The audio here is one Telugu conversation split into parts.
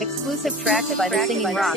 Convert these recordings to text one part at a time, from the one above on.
Exclusive track by the Singing Rock.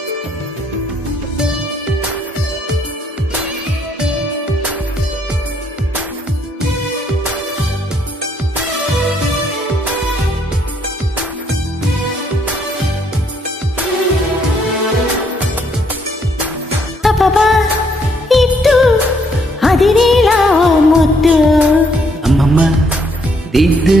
దిద్దు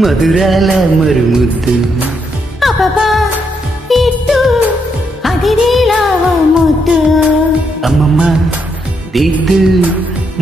మధురాల నీలా ఓ ముద్దు అమ్మమ్మ దిద్దు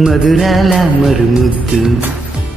మధురాల మరుముద్దు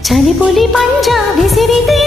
చలిపులి పంజా విసిరితే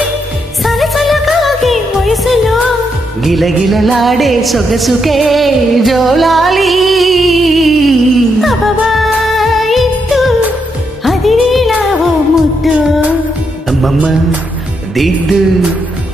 సలసల కాగే వయసులో గిలగిలలాడే సొగసుకే జోలాలి అబ్బబ్బా, అమ్మమ్మ దిద్దు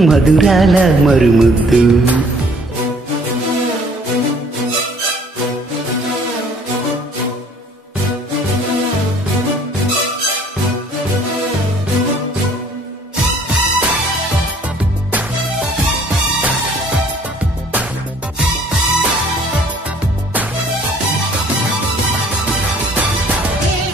మధురాల మరుముద్దు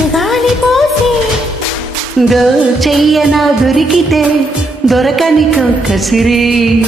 గాలి పోసి దో చెయ్యనా దొరికితే దొరకని కసిరి.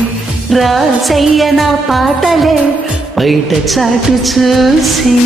రాసయ్యనా పాటలే బయట చాటు చూసి.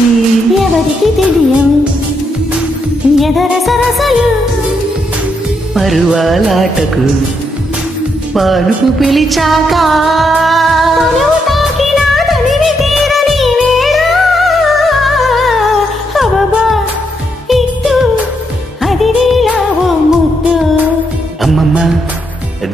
ఎవరికి తెలియం ఎదర సరసలు? పరువాలాటకు పానుపు పిలిచాక.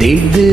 దిద్దు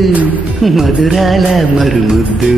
మధురాల మరుముద్దు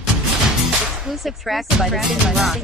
Exclusive track by the Singing Rock.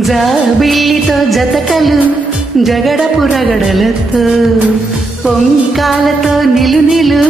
జాబిల్లితో జతకలు జగడపు రగడలతో పొంకాలతో నిలు నిలు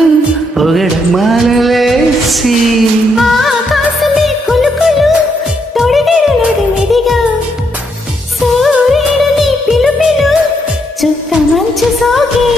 మంచు సోకి.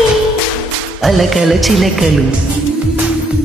అలకల చిలకలు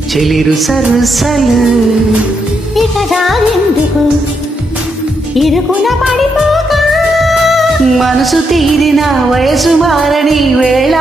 చెలిరు సరుసలు. ఇక జాగెందుకు ఇరుకున పడిపోక. మనసు తీరిన వయసు మారని వేళ.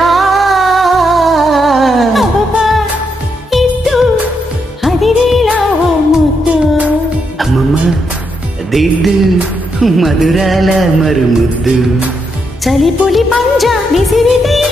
అమ్మమ్మ దిద్దు మధురాల మరుముద్దు. చలిపులి పంజా విసిరితే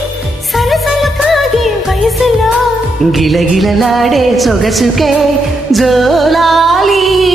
సలసల కాగే వయసులో. గిలగిలలాడే సొగసుకే జోలాలి.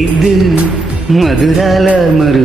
అమ్మమ్మ దిద్దు మధురాల మరు